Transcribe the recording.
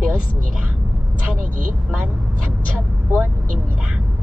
되었습니다. 잔액이 13,000원입니다.